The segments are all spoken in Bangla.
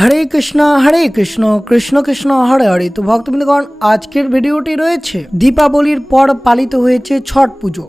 হরে কৃষ্ণ হরে কৃষ্ণ কৃষ্ণ কৃষ্ণ, হরে হরে। তো ভক্তবৃন্দগণ, আজকের ভিডিওটি রয়েছে দীপাবলির পর পালিত হয়েছে ছট পুজো।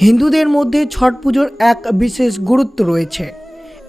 হিন্দুদের মধ্যে ছট পুজোর এক বিশেষ গুরুত্ব রয়েছে।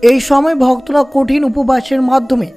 এই সময় ভক্তরা কঠিন উপবাসের মাধ্যমে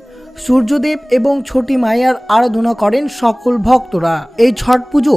সূর্যদেব এবং ছোটি মায়ার আরাধনা করেন সকল ভক্তরা। এই ছট পুজো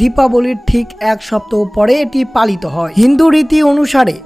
দীপাবলির ঠিক এক সপ্তাহ পরে এটি পালিত হয়। হিন্দু রীতি অনুসারে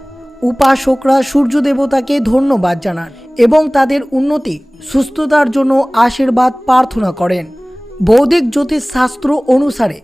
উপাসকরা সূর্য দেবতাকে ধন্যবাদ জানান এবং তাদের উন্নতি সুস্থতার জন্য আশীর্বাদ প্রার্থনা করেন। বৌদ্ধিক জ্যোতিষ শাস্ত্র অনুসারে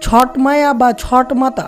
ছট মায়া বা ছট মাতা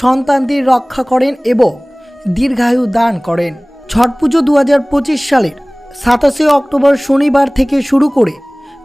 সন্তানদের রক্ষা করেন এবং দীর্ঘায়ু দান করেন। ছট পুজো দু হাজার পঁচিশ সালের সাতাশে অক্টোবর শনিবার থেকে শুরু করে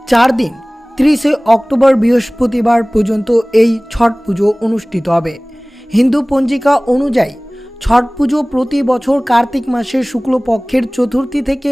চার দিন, ত্রিশে অক্টোবর বৃহস্পতিবার পর্যন্ত এই ছট পুজো অনুষ্ঠিত হবে। হিন্দু পঞ্জিকা অনুযায়ী ছট পুজো প্রতি বছর কার্তিক মাসের শুক্লপক্ষের চতুর্থী থেকে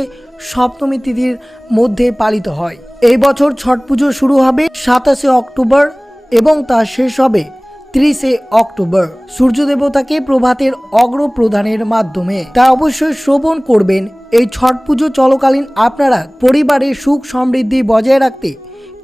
সপ্তমী তিথির মধ্যে পালিত হয়। এই বছর ছট পুজো শুরু হবে সাতাশে অক্টোবর এবং তা শেষ হবে ত্রিশে অক্টোবর। সূর্য দেবতাকে প্রভাতের অগ্র প্রদানের মাধ্যমে। তা অবশ্যই শ্রবণ করবেন। এই ছট পুজো চলকালীন আপনারা পরিবারের সুখ সমৃদ্ধি বজায় রাখতে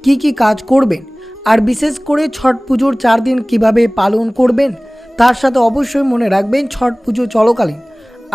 কি কি কাজ করবেন? আর বিশেষ করে ছট পুজোর চার দিন কীভাবে পালন করবেন? তার সাথে অবশ্যই মনে রাখবেন ছট পুজো চলকালীন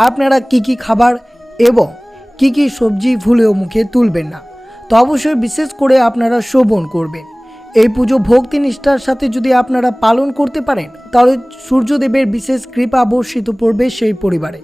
আপনারা কি কি খাবার এবং কি কি সবজি ভুলেও মুখে তুলবেন না। তো অবশ্যই বিশেষ করে আপনারা শোভন করবেন। এই পুজো ভক্তি নিষ্ঠার সাথে যদি আপনারা পালন করতে পারেন, তাহলে সূর্যদেবের বিশেষ কৃপা বর্ষিত পড়বে সেই পরিবারে।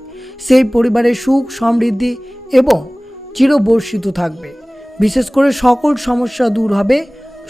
সেই পরিবারে সুখ, সমৃদ্ধি এবং চিরবর্ষিত থাকবে। বিশেষ করে সকল সমস্যা দূর হবে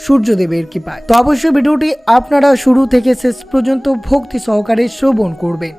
সূর্যদেবের কৃপায়। তো অবশ্যই ভিডিওটি আপনারা শুরু থেকে শেষ পর্যন্ত ভক্তি সহকারে শ্রবণ করবেন।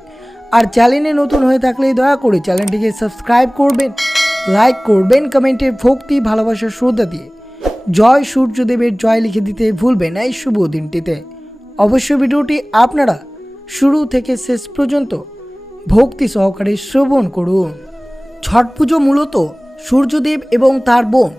আর চ্যানেলে নতুন হয়ে থাকলে দয়া করে চ্যানেলটিকে সাবস্ক্রাইব করবেন, লাইক করবেন, কমেন্টে ভক্তি, ভালোবাসা, শ্রদ্ধা দিয়ে। জয় সূর্যদেবের জয় লিখে দিতে ভুলবেন এই শুভ দিনটিতে। অবশ্যই ভিডিওটি আপনারা শুরু থেকে শেষ পর্যন্ত ভক্তি সহকারে শ্রবণ করুন। ছট পুজো মূলত সূর্যদেব এবং তার বোন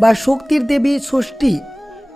বা শক্তির দেবী ষষ্ঠী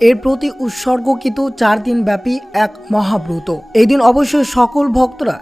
এর প্রতি উৎসর্গকৃত চার দিন ব্যাপী এক মহাব্রত। এই দিন অবশ্যই সকল ভক্তরা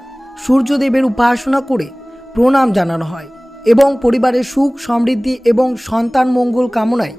সূর্যদেবের উপাসনা করে প্রণাম জানানো হয় এবং পরিবারের সুখ, সমৃদ্ধি এবং সন্তান মঙ্গল কামনায়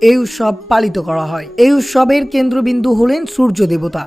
এই উৎসব পালিত করা হয়। এই উৎসবের কেন্দ্রবিন্দু হলেন সূর্য দেবতা।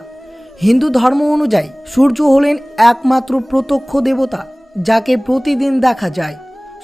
হিন্দু ধর্ম অনুযায়ী সূর্য হলেন একমাত্র প্রত্যক্ষ দেবতা যাকে প্রতিদিন দেখা যায়।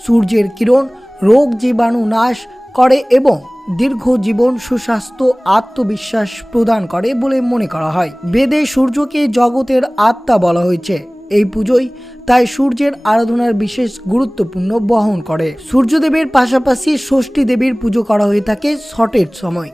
সূর্যের কিরণ রোগ, জীবাণু নাশ করে এবং দীর্ঘ জীবন সুস্বাস্থ্য, আত্মবিশ্বাস প্রদান করে বলে মনে করা হয়। বেদে সূর্যকে জগতের আত্মা বলা হয়েছে। এই পুজোই তাই সূর্যের আরাধনার বিশেষ গুরুত্বপূর্ণ বহন করে। সূর্যদেবের পাশাপাশি ষষ্ঠী দেবীর পুজো করা হয়ে থাকে ছটের সময়।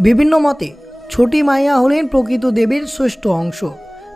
বিভিন্ন মতে, ছোটি মাইয়া হলেন প্রকৃত দেবীর ষষ্ঠ অংশ।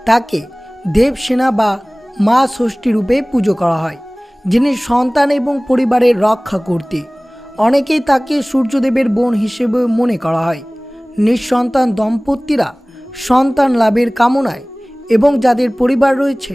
তাকে দেবসেনা বা মা ষষ্ঠী রূপে পুজো করা হয়, যিনি সন্তান এবং পরিবারের রক্ষা করতে অনেকেই তাকে সূর্যদেবের বোন হিসেবে মনে করা হয়। নিঃসন্তান দম্পতিরা সন্তান লাভের কামনায় এবং যাদের পরিবার রয়েছে,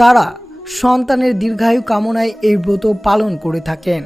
তারা সন্তানের দীর্ঘায়ু কামনায় এই ব্রত পালন করে থাকেন।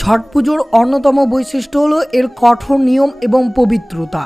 ছট পুজোর অন্যতম বৈশিষ্ট্য হলো এর কঠোর নিয়ম এবং পবিত্রতা।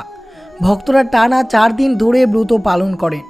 ভক্তরা টানা চার দিন ধরে ব্রত পালন করেন,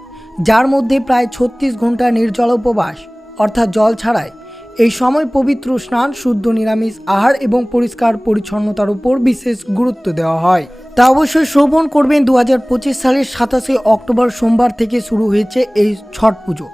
যার মধ্যে প্রায় ছত্রিশ ঘণ্টা নির্জল উপবাস, অর্থাৎ জল ছাড়াই এই সময় পবিত্র স্নান, শুদ্ধ নিরামিষ আহার এবং পরিষ্কার পরিচ্ছন্নতার উপর বিশেষ গুরুত্ব দেওয়া হয়। তা অবশ্যই শ্রবণ করবেন। দু হাজার পঁচিশ সালের সাতাশে অক্টোবর সোমবার থেকে শুরু হয়েছে এই ছট পুজো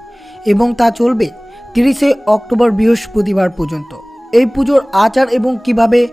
এবং তা চলবে তিরিশে অক্টোবর বৃহস্পতিবার পর্যন্ত। এই পুজোর আচার এবং কীভাবে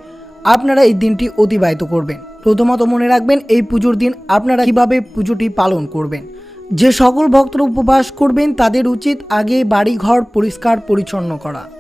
আপনারা এই দিনটি অতিবাহিত করবেন? প্রথমত মনে রাখবেন, এই পুজোর দিন আপনারা কীভাবে পুজোটি পালন করবেন? যে সকল ভক্তরা উপবাস করবেন, তাদের উচিত আগে বাড়িঘর পরিষ্কার পরিচ্ছন্ন করা।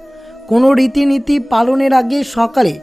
কোনো রীতিনীতি পালনের আগে সকালে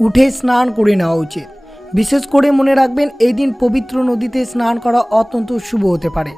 উঠে স্নান করে নেওয়া উচিত। বিশেষ করে মনে রাখবেন এই দিন পবিত্র নদীতে স্নান করা অত্যন্ত শুভ হতে পারে।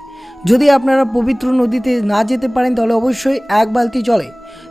যদি আপনারা পবিত্র নদীতে না যেতে পারেন, তাহলে অবশ্যই এক বালতি জলে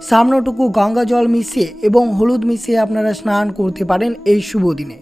সামনেটুকু গঙ্গা জল মিশিয়ে এবং হলুদ মিশিয়ে আপনারা স্নান করতে পারেন এই শুভ দিনে।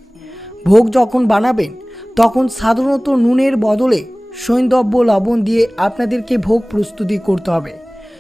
ভোগ যখন বানাবেন, তখন সাধারণত নুনের বদলে সৈন্দব্য লবণ দিয়ে আপনাদেরকে ভোগ প্রস্তুতি করতে হবে।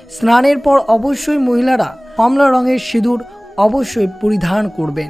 স্নানের পর অবশ্যই মহিলারা কমলা রঙের সিঁদুর অবশ্যই পরিধান করবেন।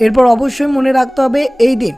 এরপর অবশ্যই মনে রাখতে হবে এই দিন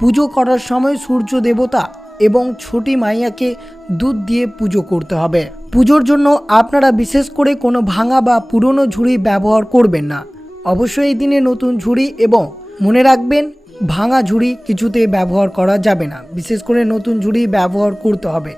পুজো করার সময় সূর্য দেবতা এবং ছোটি মাইয়াকে দুধ দিয়ে পুজো করতে হবে। পুজোর জন্য আপনারা বিশেষ করে কোনো ভাঙা বা পুরনো ঝুড়ি ব্যবহার করবেন না। অবশ্যই এই দিনে নতুন ঝুড়ি এবং মনে রাখবেন ভাঙা ঝুড়ি কিছুতে ব্যবহার করা যাবে না। বিশেষ করে নতুন ঝুড়ি ব্যবহার করতে হবে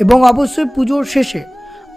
এবং অবশ্যই পুজোর শেষে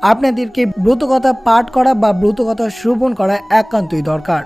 আপনাদেরকে ব্রতকথা পাঠ করা বা ব্রতকথা শ্রবণ করা একান্তই দরকার।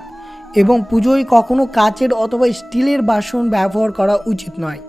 এবং পুজোয় কখনো কাচের অথবা স্টিলের বাসন ব্যবহার করা উচিত নয়।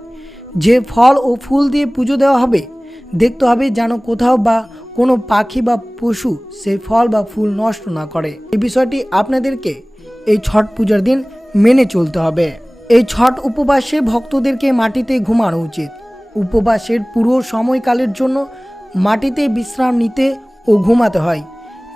যে ফল ও ফুল দিয়ে পুজো দেওয়া হবে, দেখতে হবে যেন কোথাও বা কোনো পাখি বা পশু সেই ফল বা ফুল নষ্ট না করে। এই বিষয়টি আপনাদেরকে এই ছট পূজার দিন মেনে চলতে হবে। এই ছট উপবাসে ভক্তদেরকে মাটিতে ঘুমানো উচিত। উপবাসের পুরো সময়কালের জন্য মাটিতে বিশ্রাম নিতে ও ঘুমাতে হয়।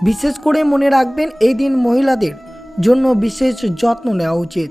বিশেষ করে মনে রাখবেন এই দিন মহিলাদের জন্য বিশেষ যত্ন নেওয়া উচিত।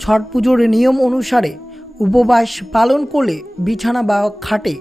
ছট পুজোর নিয়ম অনুসারে উপবাস পালন করলে বিছানা বা খাটে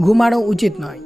ঘুমানো উচিত নয়।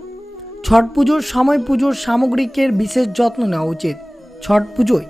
ছট পুজোর সময় পুজোর সামগ্রিকের বিশেষ যত্ন নেওয়া উচিত। ছট পুজোয়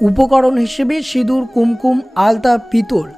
উপকরণ হিসেবে সিঁদুর, কুমকুম, আলতা, পিতল,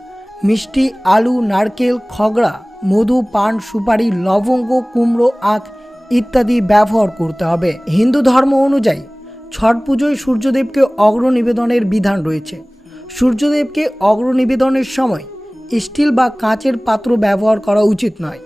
মিষ্টি, আলু, নারকেল, খগড়া, মধু, পান, সুপারি, লবঙ্গ, কুমড়ো, আখ ইত্যাদি ব্যবহার করতে হবে। হিন্দু ধর্ম অনুযায়ী ছট পুজোয় সূর্যদেবকে অগ্র নিবেদনের বিধান রয়েছে। সূর্যদেবকে অগ্র নিবেদনের সময় স্টিল বা কাঁচের পাত্র ব্যবহার করা উচিত নয়।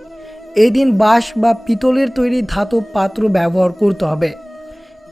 এই দিন বাঁশ বা পিতলের তৈরি ধাতব পাত্র ব্যবহার করতে হবে।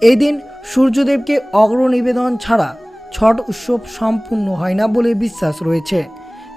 এই দিন সূর্যদেবকে অগ্র নিবেদন ছাড়া ছট উৎসব সম্পূর্ণ হয় না বলে বিশ্বাস রয়েছে।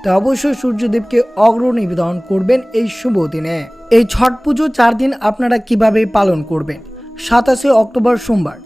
তা অবশ্যই সূর্যদেবকে অগ্র নিবেদন করবেন এই শুভ দিনে। এই ছট পুজো চার দিন আপনারা কীভাবে পালন করবেন? সাতাশে অক্টোবর সোমবার।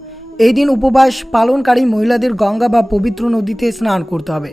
এই দিন উপবাস পালনকারী মহিলাদের গঙ্গা বা পবিত্র নদীতে স্নান করতে হবে।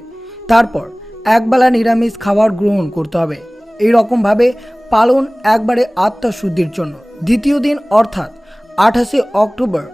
তারপর একবেলা নিরামিষ খাবার গ্রহণ করতে হবে। এই রকমভাবে পালন একবারে আত্মশুদ্ধির জন্য। দ্বিতীয় দিন অর্থাৎ আঠাশে অক্টোবর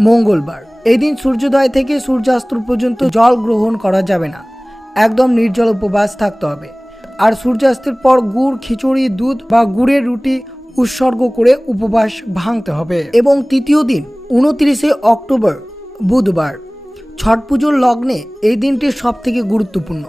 মঙ্গলবার। এই দিন সূর্যোদয় থেকে সূর্যাস্ত পর্যন্ত জল গ্রহণ করা যাবে না। একদম নির্জল উপবাস থাকতে হবে। আর সূর্যাস্তের পর গুড়, খিচুড়ি, দুধ বা গুড়ের রুটি উৎসর্গ করে উপবাস ভাঙতে হবে। এবং তৃতীয় দিন, উনত্রিশে অক্টোবর, বুধবার। ছট পুজোর লগ্নে এই দিনটি সব থেকে গুরুত্বপূর্ণ।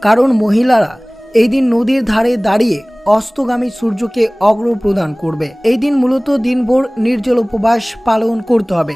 কারণ মহিলারা এই দিন নদীর ধারে দাঁড়িয়ে অস্তগামী সূর্যকে অগ্র প্রদান করবে। এই দিন মূলত দিনভর নির্জল উপবাস পালন করতে হবে।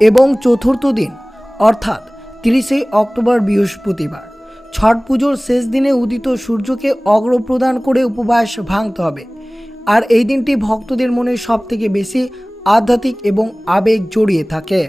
এবং চতুর্থ দিন, অর্থাৎ তিরিশে অক্টোবর বৃহস্পতিবার। ছট পুজোর শেষ দিনে উদিত সূর্যকে অগ্র প্রদান করে উপবাস ভাঙতে হবে। আর এই দিনটি ভক্তদের মনে সব থেকে বেশি আধ্যাত্মিক এবং আবেগ জড়িয়ে থাকে।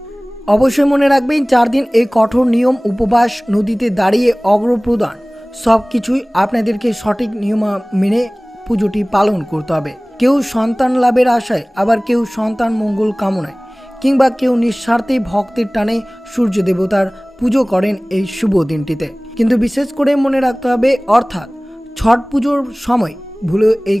অবশ্যই মনে রাখবেন, চার দিন এই কঠোর নিয়ম উপবাস নদীতে দাঁড়িয়ে অগ্রপ্রদান সব কিছুই আপনাদেরকে সঠিক নিয়ম মেনে পুজোটি পালন করতে হবে। কেউ সন্তান লাভের আশায়, আবার কেউ সন্তান মঙ্গল কামনায়, কিংবা কেউ নিঃস্বার্থে ভক্তের টানে সূর্য দেবতার পুজো করেন এই শুভ দিনটিতে। কিন্তু বিশেষ করে মনে রাখতে হবে, অর্থাৎ ছট পুজোর সময় ভুলেও এই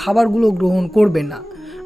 খাবারগুলো গ্রহণ করবেন না।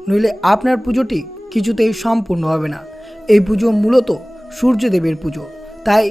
নইলে আপনার পুজোটি কিছুতেই সম্পূর্ণ হবে না। এই পুজো মূলত সূর্যদেবের পুজো। তাই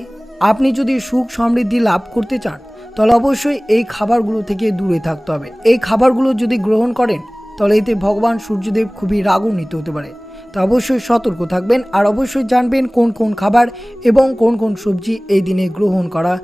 আপনি যদি সুখ সমৃদ্ধি লাভ করতে চান, তাহলে অবশ্যই এই খাবারগুলো থেকে দূরে থাকতে হবে। এই খাবারগুলো যদি গ্রহণ করেন, তাহলে এতে ভগবান সূর্যদেব খুবই রাগান্বিত হতে পারে। তো অবশ্যই সতর্ক থাকবেন আর অবশ্যই জানবেন কোন কোন খাবার এবং কোন কোন সবজি এই দিনে গ্রহণ করা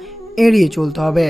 এড়িয়ে চলতে হবে।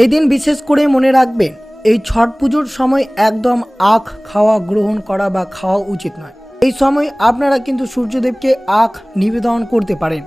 এই দিন বিশেষ করে মনে রাখবেন, এই ছট পুজোর সময় একদম আখ খাওয়া গ্রহণ করা বা খাওয়া উচিত নয়। এই সময় আপনারা কিন্তু সূর্যদেবকে আখ নিবেদন করতে পারেন,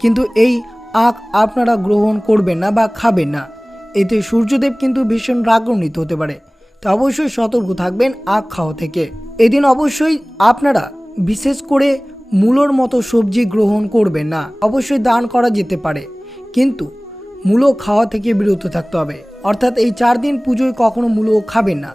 কিন্তু এই আখ আপনারা গ্রহণ করবেন না বা খাবেন না। এতে সূর্যদেব কিন্তু ভীষণ রাগান্বিত হতে পারে। তো অবশ্যই সতর্ক থাকবেন আখ খাওয়া থেকে। এদিন অবশ্যই আপনারা বিশেষ করে মূলোর মতো সবজি গ্রহণ করবেন না, অবশ্যই দান করা যেতে পারে। কিন্তু মূলো খাওয়া থেকে বিরত থাকতে হবে। অর্থাৎ এই চার দিন পুজোয় কখনো মূলো খাবেন না।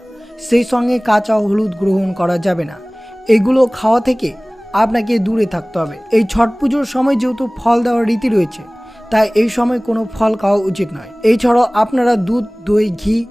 সেই সঙ্গে কাঁচা হলুদ গ্রহণ করা যাবে না। এগুলো খাওয়া থেকে আপনাকে দূরে থাকতে হবে। এই ছট পুজোর সময় যেহেতু ফল দেওয়ার রীতি রয়েছে, তাই এই সময় কোনো ফল খাওয়া উচিত নয়। এছাড়াও আপনারা দুধ, দই, ঘি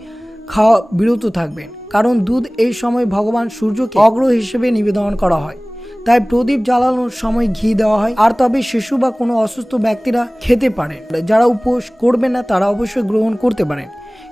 খাওয়া বিরত থাকবেন। কারণ দুধ এই সময় ভগবান সূর্যকে অগ্র হিসেবে নিবেদন করা হয়। তাই প্রদীপ জ্বালানোর সময় ঘি দেওয়া হয়। আর তবে শিশু বা কোনো অসুস্থ ব্যক্তিরা খেতে পারেন। যারা উপোস করবে না, তারা অবশ্যই গ্রহণ করতে পারেন।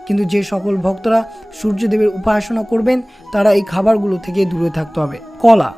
কিন্তু যে সকল ভক্তরা সূর্যদেবের উপাসনা করবেন, তারা এই খাবারগুলো থেকে দূরে থাকতে হবে। কলা।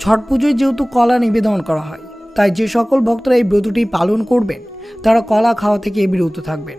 ছট পুজোয় যেহেতু কলা নিবেদন করা হয়, তাই যে সকল ভক্তরা এই ব্রতটি পালন করবেন, তারা কলা খাওয়া থেকে বিরত থাকবেন।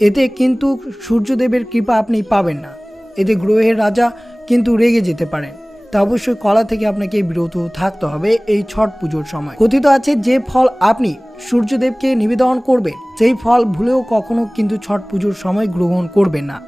এতে কিন্তু সূর্যদেবের কৃপা আপনি পাবেন না। এতে গ্রহের রাজা কিন্তু রেগে যেতে পারেন। তা অবশ্যই কলা থেকে আপনাকে বিরত থাকতে হবে এই ছট পুজোর সময়। কথিত আছে যে ফল আপনি সূর্যদেবকে নিবেদন করবেন, সেই ফল ভুলেও কখনো কিন্তু ছট পুজোর সময় গ্রহণ করবেন না।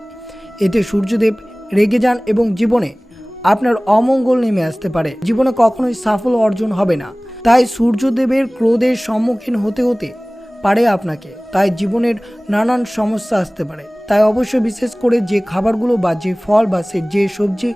এতে সূর্যদেব রেগে যান এবং জীবনে আপনার অমঙ্গল নেমে আসতে পারে। জীবনে কখনোই সাফল্য অর্জন হবে না। তাই সূর্যদেবের ক্রোধের সম্মুখীন হতে হতে পারে আপনাকে। তাই জীবনের নানান সমস্যা আসতে পারে। তাই অবশ্যই বিশেষ করে যে খাবারগুলো বা যে ফল বা সে যে সবজি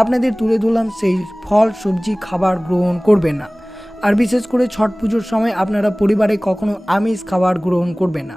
আপনাদের তুলে ধরলাম সেই ফল, সবজি, খাবার গ্রহণ করবেন না। আর বিশেষ করে ছট পুজোর সময় আপনারা পরিবারে কখনো আমিষ খাবার গ্রহণ করবেন না।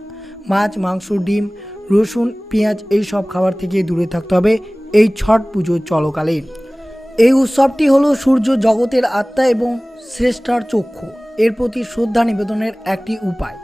মাছ, মাংস, ডিম, রসুন, পেঁয়াজ এই সব খাবার থেকে দূরে থাকতে হবে এই ছট পুজোর চলকালীন। এই উৎসবটি হলো সূর্য জগতের আত্মা এবং শ্রেষ্ঠার চক্ষু। এর প্রতি শ্রদ্ধা নিবেদনের একটি উপায়,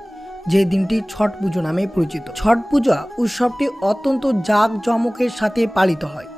যে দিনটি ছট পুজো নামে পরিচিত। ছট পূজা উৎসবটি অত্যন্ত জাঁকজমকের সাথে পালিত হয়।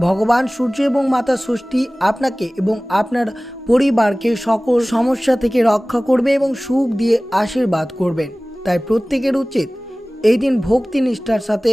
ভগবান সূর্য এবং মাতা ষষ্ঠী আপনাকে এবং আপনার পরিবারকে সকল সমস্যা থেকে রক্ষা করবে এবং সুখ দিয়ে আশীর্বাদ করবেন তাই প্রত্যেকের উচিত এই দিন ভক্তি নিষ্ঠার সাথে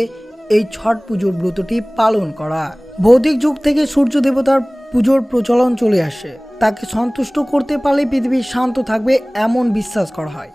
এই ছট পুজোর ব্রতটি পালন করা। বৌদ্ধিক যুগ থেকে সূর্য দেবতার পুজোর প্রচলন চলে আসে। তাকে সন্তুষ্ট করতে পারলে পৃথিবী শান্ত থাকবে এমন বিশ্বাস করা হয়।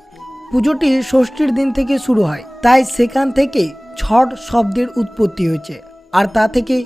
পুজোটি ষষ্ঠীর দিন থেকে শুরু হয়, তাই সেখান থেকে ছট শব্দের উৎপত্তি হয়েছে। আর তা থেকে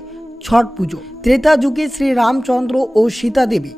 ছট পুজো। ত্রেতা যুগে শ্রী রামচন্দ্র ও সীতা দেবী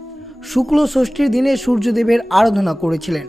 শুক্ল ষষ্ঠীর দিনে সূর্যদেবের আরাধনা করেছিলেন।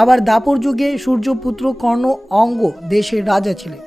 আবার দাপর যুগে সূর্যপুত্র কর্ণ অঙ্গ দেশের রাজা ছিলেন।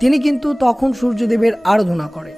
তিনি কিন্তু তখন সূর্যদেবের আরাধনা করেন।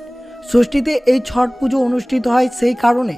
ষষ্ঠীতে এই ছট পুজো অনুষ্ঠিত হয় সেই কারণে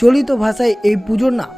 চলিত ভাষায় এই পুজোর নাম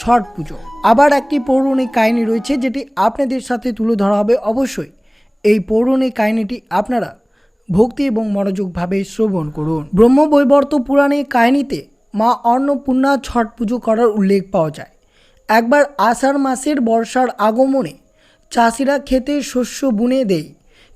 ছট পুজো। আবার একটি পৌরাণিক কাহিনী রয়েছে যেটি আপনাদের সাথে তুলে ধরা হবে অবশ্যই। এই পৌরাণিক কাহিনীটি আপনারা ভক্তি এবং মনোযোগভাবে শ্রবণ করুন। ব্রহ্মবৈবর্ত পুরাণে কাহিনীতে মা অন্নপূর্ণা ছট পুজো করার উল্লেখ পাওয়া যায়। একবার আষাঢ় মাসের বর্ষার আগমনে চাষিরা খেতে শস্য বুনে দেয়,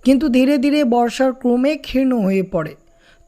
কিন্তু ধীরে ধীরে বর্ষার ক্রমে ক্ষীর্ণ হয়ে পড়ে।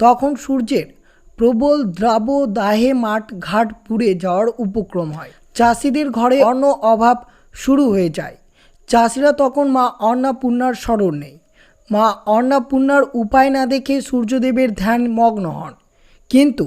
তখন সূর্যের প্রবল দ্রাব দাহে মাঠ ঘাট পুড়ে যাওয়ার উপক্রম হয়। চাষিদের ঘরে অন্ন অভাব শুরু হয়ে যায়। চাষিরা তখন মা অন্নপূর্ণার স্মরণ নেই মা অন্নপূর্ণার উপায় না দেখে সূর্যদেবের ধ্যান মগ্ন হন। কিন্তু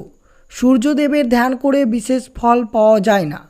সূর্যদেবের ধ্যান করে বিশেষ ফল পাওয়া যায় না।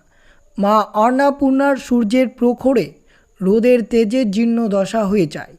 মা অন্নপূর্ণার সূর্যের প্রখরে রোদের তেজে জীর্ণ দশা হয়ে যায়।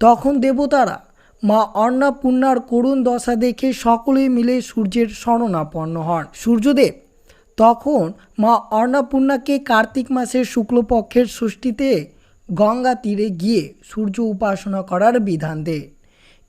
তখন দেবতারা মা অন্নপূর্ণার করুণ দশা দেখে সকলেই মিলে সূর্যের শরণাপন্ন হন। সূর্যদেব তখন মা অন্নপূর্ণাকে কার্তিক মাসের শুক্লপক্ষের ষষ্ঠীতে গঙ্গা তীরে গিয়ে সূর্য উপাসনা করার বিধান দেয়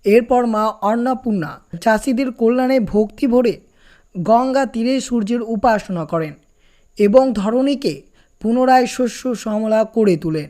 এরপর মা অন্নপূর্ণা চাষিদের কল্যাণে ভক্তি ভরে গঙ্গা তীরে সূর্যের উপাসনা করেন এবং ধরণীকে পুনরায় শস্য সমলা করে তোলেন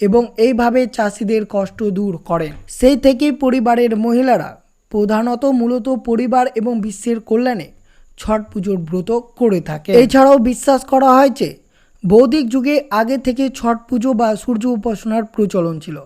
এবং এইভাবে চাষিদের কষ্ট দূর করেন। সেই থেকেই পরিবারের মহিলারা প্রধানত মূলত পরিবার এবং বিশ্বের কল্যাণে ছট পুজোর ব্রত করে থাকে। এছাড়াও বিশ্বাস করা হয় যে বৌদ্ধিক যুগে আগে থেকে ছট পুজো বা সূর্য উপাসনার প্রচলন ছিল।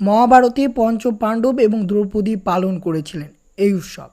মহাভারতে পঞ্চ পাণ্ডব এবং দ্রৌপদী পালন করেছিলেন এই উৎসব।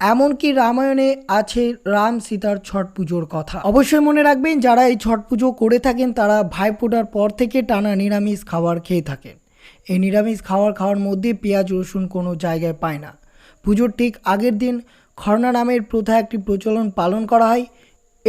এমনকি রামায়ণে আছে রাম সীতার ছট পুজোর কথা। অবশ্যই মনে রাখবেন, যারা এই ছট পুজো করে থাকেন, তারা ভাইফোঁটার পর থেকে টানা নিরামিষ খাবার খেয়ে থাকেন। এই নিরামিষ খাবার খাওয়ার মধ্যে পেঁয়াজ, রসুন কোনো জায়গায় পায় না। পুজোর ঠিক আগের দিন খরনা নামের প্রথা একটি প্রচলন পালন করা হয়।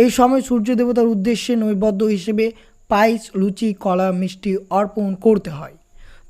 এই সময় সূর্য দেবতার উদ্দেশ্যে নৈবদ্য হিসেবে পায়েস, লুচি, কলা, মিষ্টি অর্পণ করতে হয়।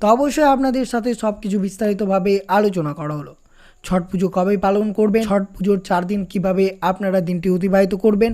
তো অবশ্যই আপনাদের সাথে সব কিছু বিস্তারিতভাবে আলোচনা করা হলো। ছট পুজো কবে পালন করবেন? ছট পুজোর চার দিন কীভাবে আপনারা দিনটি অতিবাহিত করবেন?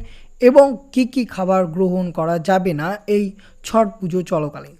এবং কি কি খাবার গ্রহণ করা যাবে না? এই ছট পুজো চলকালীন।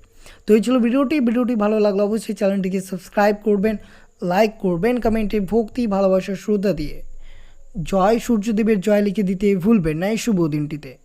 তো এই ছিল ভিডিওটি। ভিডিওটি ভালো লাগলে অবশ্যই চ্যানেলটিকে সাবস্ক্রাইব করবেন, লাইক করবেন, কমেন্টে ভক্তি ভালোবাসার শ্রদ্ধা দিয়ে। জয় সূর্যদেবের জয় লিখে দিতে ভুলবেন না এই শুভ দিনটিতে।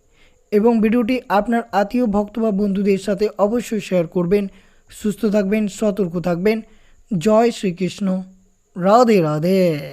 এবং ভিডিওটি আপনার আত্মীয়, ভক্ত বা বন্ধুদের সাথে অবশ্যই শেয়ার করবেন, সুস্থ থাকবেন, সতর্ক থাকবেন। জয় শ্রীকৃষ্ণ। রাধে রাধে।